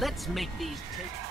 Let's make these take...